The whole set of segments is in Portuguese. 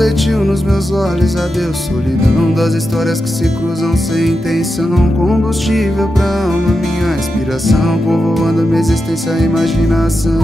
refletiu nos meus olhos Adeus solidão das histórias que se cruzam sem intenção. Combustível pra alma, minha inspiração Povoando minha existência, imaginação.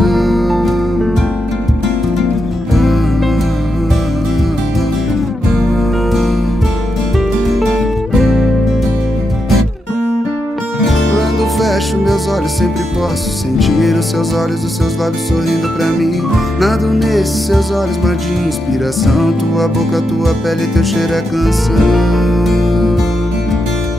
Olhos, sempre posso sentir os seus olhos, os seus lábios sorrindo pra mim. Nado nesses seus olhos, mar de inspiração. Tua boca, tua pele, teu cheiro é canção.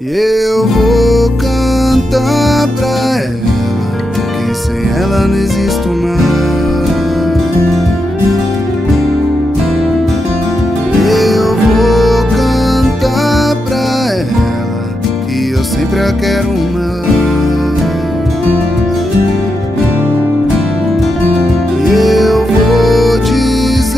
eu vou cantar pra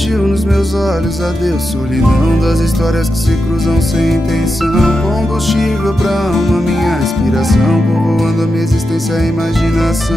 refletiu nos meus olhos Adeus, solidão das histórias que se cruzam sem intenção. Combustível pra alma, minha inspiração Povoando a minha existência, a imaginação.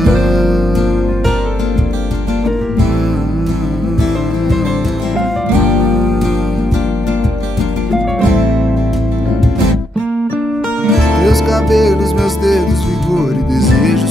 Teus cabelos, meus dedos, vigor e desejo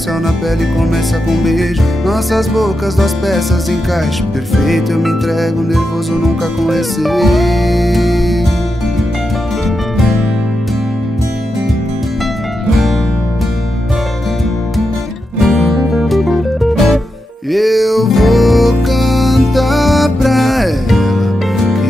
céu na pele começa com um beijo. Nossas bocas, duas peças encaixam. Perfeito, eu me entrego, nervoso nunca conheci. Eu vou cantar pra ela,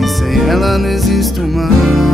que sem ela não existe mais.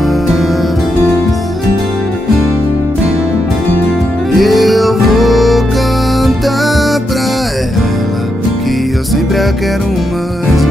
quero mais.